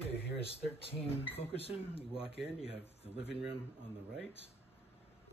Okay, here's 13 Fulkerson. You walk in, you have the living room on the right,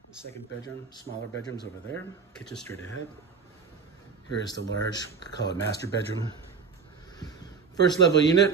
the second bedroom, smaller bedrooms over there, kitchen straight ahead. Here is the large, call it master bedroom. First level unit.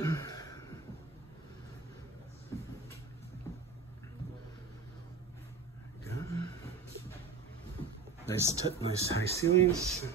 Nice, nice high ceilings.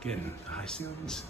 Again, high ceilings.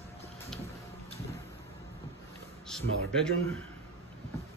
Smaller bedroom.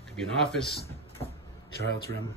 Could be an office, child's room.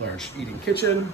Large eat-in kitchen.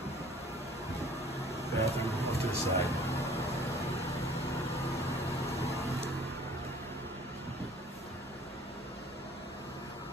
Bathroom off to the side.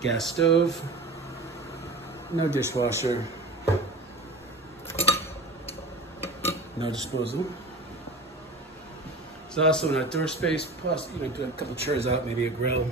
Gas stove. No dishwasher. No disposal. There's also an outdoor space, plus, you know, do a couple chairs out, maybe a grill.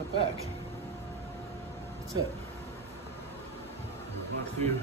Out back. That's it. Walk through.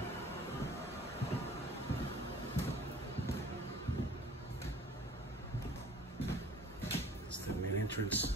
It's the main entrance.